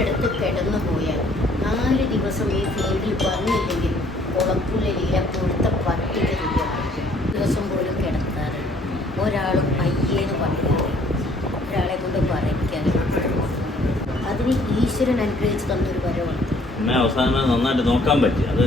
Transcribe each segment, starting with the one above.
ഒരിടത്ത് കിടന്നു പോയാൽ നാല് ദിവസം ഈ ഫീൽഡിൽ വന്നില്ലെങ്കിൽ കുളപ്പുള്ളിലില്ല കൊടുത്ത പട്ടിക ദിവസം പോലും കിടക്കാറ് ഒരാളും പയ്യേന്ന് പറയാതെ ഒരാളെ കൊണ്ട് പറയിക്കാതെ അതിന് ഈശ്വരൻ അനുഗ്രഹിച്ച് തന്നൊരു വരവാണ്. അമ്മ അവസാനം നന്നായിട്ട് നോക്കാൻ പറ്റി. അത്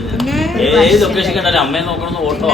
ഏത് ലൊക്കേഷൻ കണ്ടാലും അമ്മയെ നോക്കണമെന്ന് ഓട്ടോ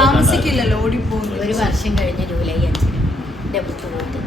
താമസിക്കില്ലല്ലോ ഓടിപ്പോകുന്നു. ഒരു വർഷം കഴിഞ്ഞ് ജൂലൈ അഞ്ചിന് ബുക്ക് പോയിട്ട്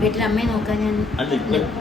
വീട്ടിൽ അമ്മയെ നോക്കാൻ ഞാൻ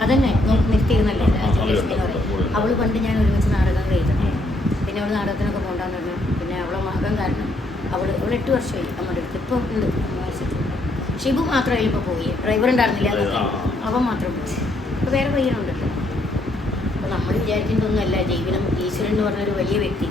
അതന്നെ നിർത്തിയിരുന്നല്ലേ. അവൾ പണ്ട് ഞാൻ ഒരുമിച്ച് നാടകം കഴിഞ്ഞു പിന്നെ അവൾ നാടകത്തിനൊക്കെ പോകണ്ടെന്ന് പറഞ്ഞു. പിന്നെ അവളെ മകൻ കാരണം അവൾ അവൾ എട്ട് വർഷമായി അമ്മയുടെ അടുത്ത്. ഇപ്പൊ ഉണ്ട് മരിച്ചിട്ടുണ്ട് ഷിബു മാത്രമേ ഇപ്പോൾ പോയി. ഡ്രൈവർ ഉണ്ടായിരുന്നില്ല. അവൻ മാത്രം പോയി. ഇപ്പോൾ വേറെ പയ്യനുണ്ടല്ലോ അപ്പോൾ നമ്മൾ വിചാരിക്കുന്നതൊന്നുമല്ല. ജീവിതം ഈശ്വരൻ എന്ന് പറഞ്ഞൊരു വലിയ വ്യക്തി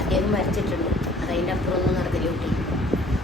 അദ്ദേഹം വരച്ചിട്ടുണ്ട് അതതിന്റെ അപ്പുറമൊന്നും നടക്കില്ല കുട്ടി.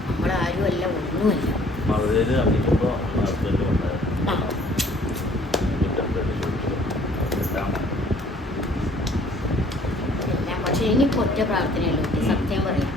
നമ്മളാരും അല്ല ഒന്നുമല്ല. മറുപടിയിൽ അഭിനയിക്കുമ്പോ ഹസ്ബൻഡ് ഉണ്ടായിരുന്നു എല്ലാം പക്ഷേ എനിക്ക് ഒറ്റ പ്രാർത്ഥനയുള്ളൂ സത്യം പറയാം.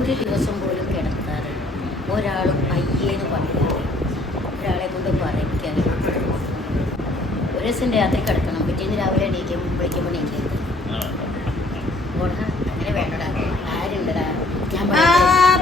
ഒരു ദിവസം പോലും കിടക്കാറ് ഒരാൾ പയ്യേന്ന് പറയാറ് ഒരാളെ കൊണ്ട് പറയിക്കാതെ ഒരു ദിവസം രാത്രി കിടക്കണം. പിറ്റേന്ന് രാവിലെ എണീക്കും വിളിക്കുമ്പോൾ എണീക്കരുത്. അങ്ങനെ വേണ്ടടാ. ആരുണ്ടടാ? ഞാൻ ആ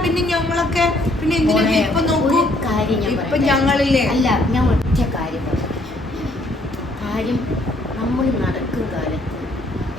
പിന്നെ ഞങ്ങളൊക്കെ പിന്നെ എന്തിനാ ഇപ്പൊ നോക്കൂ? കാര്യം ഞാൻ ഇപ്പൊ ഞങ്ങളില്ലേ? അല്ല ഞാൻ ഒറ്റ കാര്യം പറയാം കാര്യം നമ്മൾ നടക്കും കാലത്ത്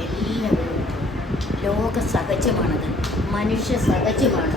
എല്ലാവരും ലോക സഹജമാണത് മനുഷ്യ സഹജമാണ്.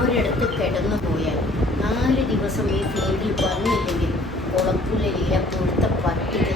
ഒരിടത്ത് കിടന്നു പോയാൽ നാല് ദിവസം ഈ ഫീൽഡിൽ വന്നില്ലെങ്കിൽ കുളപ്പുള്ള ലീല കൊടുത്ത പട്ടിക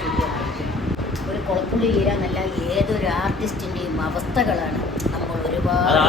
ഒരു കുളപ്പുള്ള ലീല എന്നല്ല ഏതൊരു ആർട്ടിസ്റ്റിന്റെയും അവസ്ഥകളാണ്. നമ്മൾ ഒരുപാട്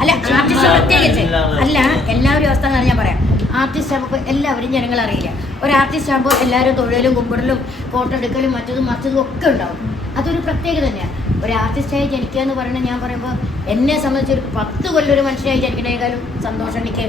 അല്ല ആർട്ടിസ്റ്റ് പ്രത്യേകിച്ച് അല്ല എല്ലാവരും അവസ്ഥ എന്ന് ഞാൻ പറയാം. ആർട്ടിസ്റ്റ് ആകുമ്പോൾ എല്ലാവരും ജനങ്ങൾ അറിയില്ല. ഒരു ആർട്ടിസ്റ്റ് ആകുമ്പോൾ എല്ലാവരും തൊഴിലും കുമ്പിടലും ഫോട്ടോ എടുക്കലും മറ്റതും മറിച്ചതും ഒക്കെ ഉണ്ടാവും. അതൊരു പ്രത്യേകത തന്നെയാണ് ഒരു ആർട്ടിസ്റ്റായി ജനിക്കുക എന്ന് പറയുന്നത് ഞാൻ പറയുമ്പോൾ എന്നെ സംബന്ധിച്ച് ഒരു പത്ത് കൊല്ലം ഒരു മനുഷ്യനായി ജനിക്കണേക്കാളും സന്തോഷം. എനിക്ക്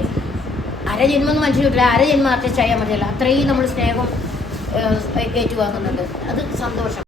അര ജന്മം എന്ന് മനുഷ്യൻ കിട്ടില്ല അരജന്മ ആർട്ടിസ്റ്റ് ആർട്ടിസ്റ്റായാൽ മതിയല്ല. അത്രയും നമ്മൾ സ്നേഹം ഏറ്റുവാങ്ങുന്നുണ്ട്. അത് സന്തോഷം.